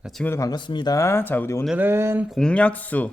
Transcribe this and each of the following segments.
자, 친구들 반갑습니다. 자, 우리 오늘은 공약수,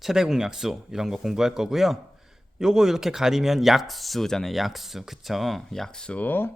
최대 공약수 이런 거 공부할 거고요. 요거 이렇게 가리면 약수잖아요. 약수. 그쵸? 약수.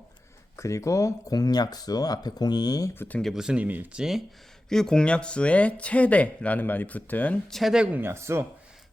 그리고 공약수. 앞에 공이 붙은 게 무슨 의미일지. 그 공약수의 최대라는 말이 붙은 최대 공약수.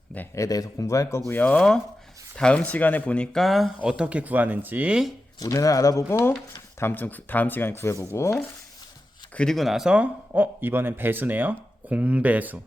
네, 에 대해서 공부할 거고요. 다음 시간에 보니까 어떻게 구하는지 오늘은 알아보고 다음 주 다음 시간에 구해보고 그리고 나서 어 이번엔 배수네요. 공배수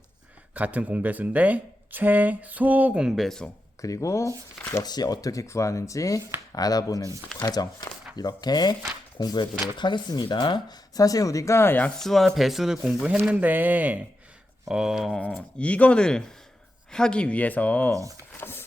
같은 공배수인데 최소 공배수 그리고 역시 어떻게 구하는지 알아보는 과정 이렇게 공부해 보도록 하겠습니다. 사실 우리가 약수와 배수를 공부했는데 어 이거를 하기 위해서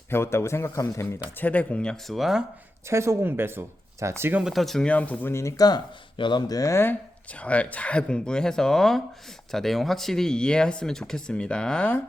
배웠다고 생각하면 됩니다. 최대 공약수와 최소 공배수. 자, 지금부터 중요한 부분이니까 여러분들 잘, 잘 공부해서 자, 내용 확실히 이해했으면 좋겠습니다.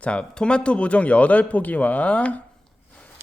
자, 토마토 보종 8포기와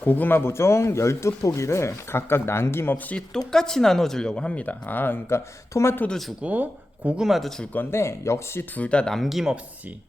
고구마 보종 12포기를 각각 남김없이 똑같이 나눠주려고 합니다. 아, 그러니까 토마토도 주고 고구마도 줄 건데 역시 둘 다 남김없이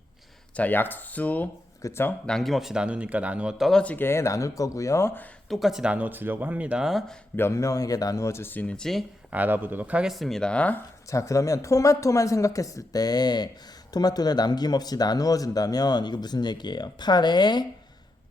자, 약수 그쵸? 남김없이 나누니까 나누어 떨어지게 나눌 거고요. 똑같이 나누어 주려고 합니다. 몇 명에게 나누어 줄 수 있는지 알아보도록 하겠습니다. 자, 그러면 토마토만 생각했을 때 토마토를 남김없이 나누어 준다면 이거 무슨 얘기예요? 8의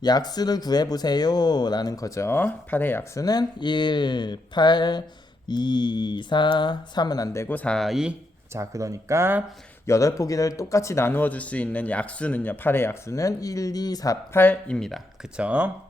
약수를 구해 보세요 라는 거죠. 8의 약수는 1, 8, 2, 4, 3은 안 되고 4, 2. 자, 그러니까 여덟 포기를 똑같이 나누어 줄 수 있는 약수는요. 8의 약수는 1, 2, 4, 8입니다. 그쵸?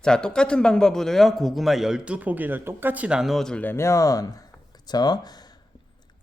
자, 똑같은 방법으로요. 고구마 12포기를 똑같이 나누어 주려면 그쵸?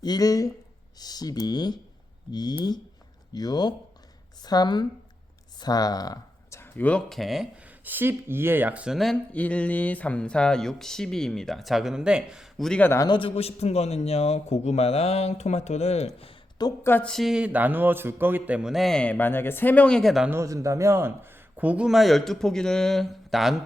1, 12, 2, 6, 3, 4. 자, 요렇게 12의 약수는 1, 2, 3, 4, 6, 12입니다. 자, 그런데 우리가 나눠주고 싶은 거는요, 고구마랑 토마토를 똑같이 나누어 줄 거기 때문에 만약에 3명에게 나누어 준다면 고구마 12포기를 난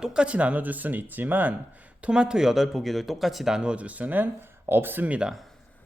똑같이 나눠 줄 수는 있지만 토마토 8포기를 똑같이 나누어 줄 수는 없습니다.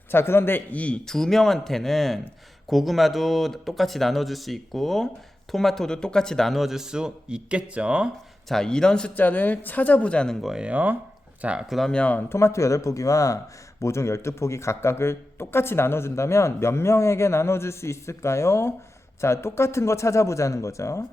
자, 그런데 이 두 명한테는 고구마도 똑같이 나눠 줄 수 있고 토마토도 똑같이 나누어 줄 수 있겠죠. 자, 이런 숫자를 찾아보자는 거예요. 자, 그러면 토마토 8포기와 모종 12포기 각각을 똑같이 나눠준다면 몇 명에게 나눠줄 수 있을까요? 자, 똑같은 거 찾아보자는 거죠.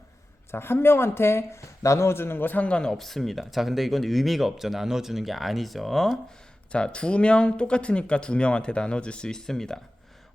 자, 한 명한테 나눠주는 거 상관은 없습니다. 자, 근데 이건 의미가 없죠. 나눠주는 게 아니죠. 자, 두 명 똑같으니까 두 명한테 나눠줄 수 있습니다.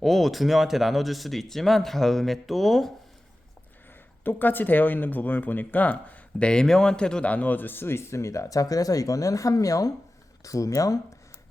오, 두 명한테 나눠줄 수도 있지만 다음에 또 똑같이 되어 있는 부분을 보니까 네 명한테도 나누어 줄 수 있습니다. 자, 그래서 이거는 한 명, 두 명,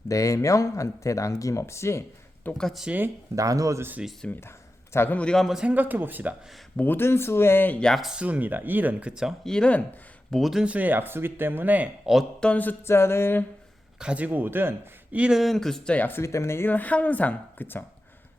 네 명한테 남김없이 똑같이 나누어 줄 수 있습니다. 자, 그럼 우리가 한번 생각해 봅시다. 모든 수의 약수입니다. 1은 그쵸? 1은 모든 수의 약수기 때문에 어떤 숫자를 가지고 오든 1은 그 숫자 약수기 때문에 1은 항상 그쵸?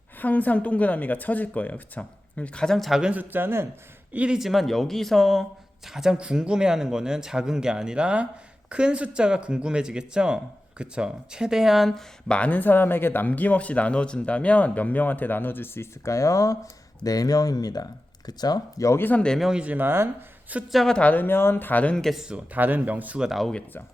항상 동그라미가 쳐질 거예요. 그쵸? 가장 작은 숫자는 1이지만 여기서 가장 궁금해하는 거는 작은 게 아니라 큰 숫자가 궁금해지겠죠? 그쵸? 최대한 많은 사람에게 남김없이 나눠준다면 몇 명한테 나눠줄 수 있을까요? 4명입니다. 그쵸? 여기선 4명이지만 숫자가 다르면 다른 개수, 다른 명수가 나오겠죠.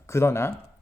그러나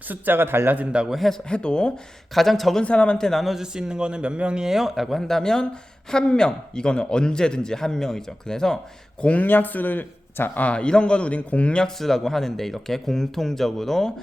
숫자가 달라진다고 해도 가장 적은 사람한테 나눠줄 수 있는 거는 몇 명이에요? 라고 한다면 한 명. 이거는 언제든지 한 명이죠. 그래서 공약수를 자, 아, 이런 거를 우린 공약수라고 하는데 이렇게 공통적으로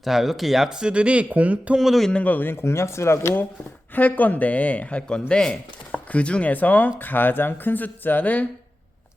자, 이렇게 약수들이 공통으로 있는 걸 우린 공약수라고 할 건데 할 건데 그 중에서 가장 큰 숫자를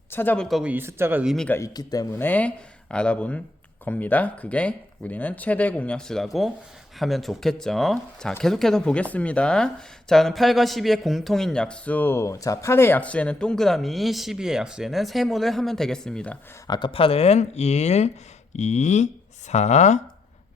찾아볼 거고 이 숫자가 의미가 있기 때문에 알아본 겁니다. 그게 우리는 최대 공약수라고 하면 좋겠죠. 자, 계속해서 보겠습니다. 자, 그럼 8과 12의 공통인 약수. 자, 8의 약수에는 동그라미, 12의 약수에는 세모를 하면 되겠습니다. 아까 8은 1, 2, 4,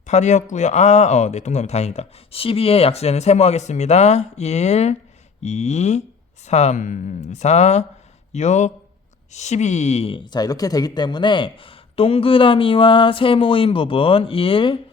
8이었고요. 아, 어, 네, 동그라미 다행이다. 12의 약수에는 세모하겠습니다. 1, 2, 3, 4, 6, 12. 자, 이렇게 되기 때문에 동그라미와 세모인 부분 1,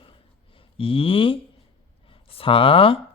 2, 4,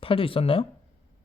8도 있었나요?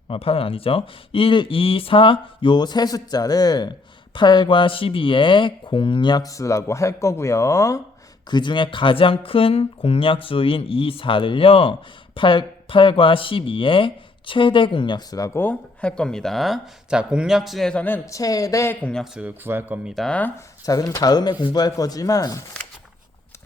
아, 8은 아니죠. 1, 2, 4 요 세 숫자를 8과 12의 공약수라고 할 거고요. 그 중에 가장 큰 공약수인 이 4를요. 8, 8과 12의 최대 공약수라고 할 겁니다. 자, 공약수에서는 최대 공약수를 구할 겁니다. 자, 그럼 다음에 공부할 거지만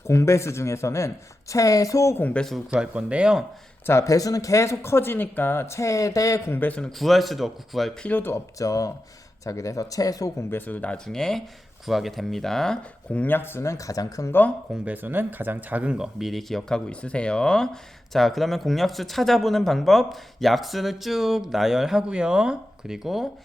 공배수 중에서는 최소 공배수를 구할 건데요. 자, 배수는 계속 커지니까 최대 공배수는 구할 수도 없고 구할 필요도 없죠. 자, 그래서 최소 공배수를 나중에 구하게 됩니다. 공약수는 가장 큰 거, 공배수는 가장 작은 거 미리 기억하고 있으세요. 자, 그러면 공약수 찾아보는 방법, 약수를 쭉 나열하고요. 그리고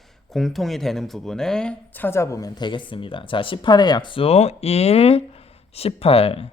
공통이 되는 부분을 찾아보면 되겠습니다. 자, 18의 약수 1, 18.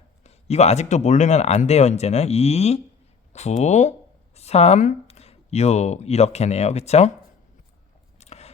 이거 아직도 모르면 안 돼요, 이제는. 2, 9, 3, 6. 이렇게네요. 그쵸?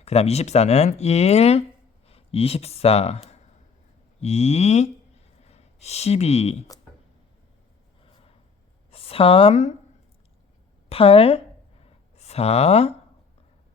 그 다음 24는 1, 24, 2, 12, 3, 8, 4,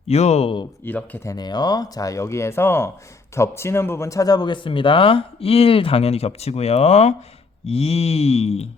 6 이렇게 되네요. 자, 여기에서 겹치는 부분 찾아보겠습니다. 1 당연히 겹치고요. 2,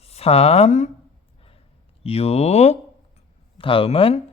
3, 6 다음은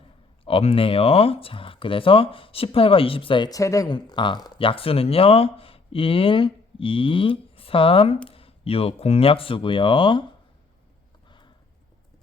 없네요. 자, 그래서 18과 24의 최대 공, 아, 약수는요. 1, 2, 3, 6 공약수고요.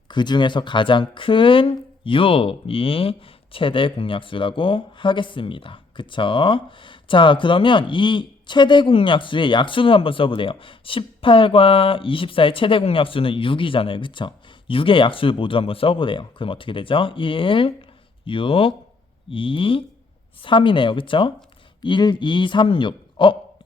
그 중에서 가장 큰 6이 최대 공약수라고 하겠습니다. 그쵸? 자, 그러면 이 최대 공약수의 약수를 한번 써보래요. 18과 24의 최대 공약수는 6이잖아요. 그쵸? 6의 약수를 모두 한번 써보래요. 그럼 어떻게 되죠? 1, 6, 2, 3이네요. 그쵸? 1, 2, 3, 6. 어?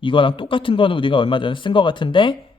이거랑 똑같은 거는 우리가 얼마 전에 쓴 것 같은데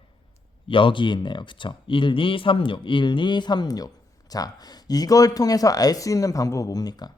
여기 있네요. 그쵸? 1, 2, 3, 6. 1, 2, 3, 6. 자, 이걸 통해서 알 수 있는 방법은 뭡니까?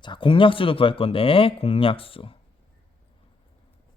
자, 공약수를 구할 건데 공약수.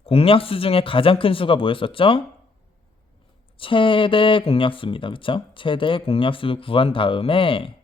공약수 중에 가장 큰 수가 뭐였었죠? 최대 공약수입니다. 그쵸? 최대 공약수를 구한 다음에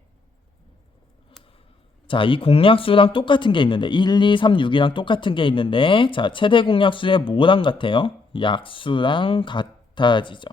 자, 이 공약수랑 똑같은 게 있는데 1, 2, 3, 6이랑 똑같은 게 있는데 자, 최대 공약수의 뭐랑 같아요? 약수랑 같아지죠.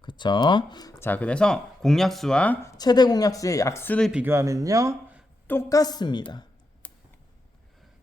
그쵸? 자, 그래서 공약수와 최대 공약수의 약수를 비교하면요. 똑같습니다.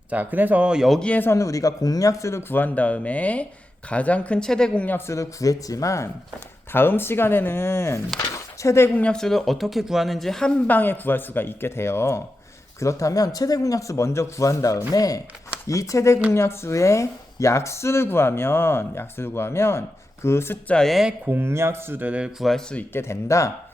자, 그래서 여기에서는 우리가 공약수를 구한 다음에 가장 큰 최대 공약수를 구했지만 다음 시간에는 최대 공약수를 어떻게 구하는지 한 방에 구할 수가 있게 돼요. 그렇다면 최대 공약수 먼저 구한 다음에 이 최대 공약수의 약수를 구하면 약수를 구하면 그 숫자의 공약수들을 구할 수 있게 된다.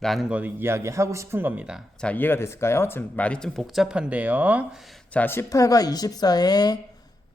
라는 걸 이야기하고 싶은 겁니다. 자, 이해가 됐을까요? 지금 말이 좀 복잡한데요. 자, 18과 24의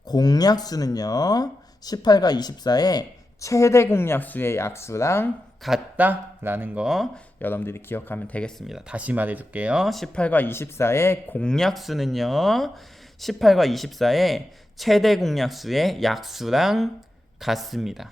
공약수는요. 18과 24의 최대 공약수의 약수랑 같다라는 거 여러분들이 기억하면 되겠습니다. 다시 말해 줄게요. 18과 24의 공약수는요. 18과 24의 최대 공약수의 약수랑 같습니다.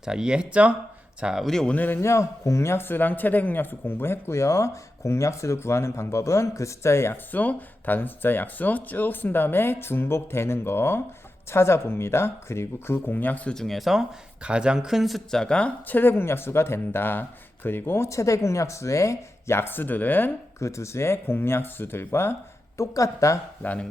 자, 이해했죠? 자, 우리 오늘은요, 공약수랑 최대 공약수 공부했고요. 공약수를 구하는 방법은 그 숫자의 약수, 다른 숫자의 약수 쭉 쓴 다음에 중복되는 거 찾아봅니다. 그리고 그 공약수 중에서 가장 큰 숫자가 최대 공약수가 된다. 그리고 최대 공약수의 약수들은 그 두 수의 공약수들과 똑같다라는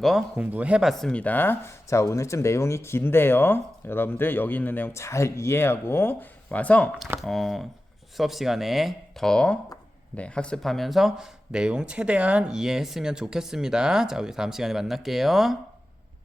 거 공부해 봤습니다. 자, 오늘 좀 내용이 긴데요. 여러분들 여기 있는 내용 잘 이해하고 와서 어, 수업 시간에 더 네, 학습하면서 내용 최대한 이해했으면 좋겠습니다. 자, 우리 다음 시간에 만날게요.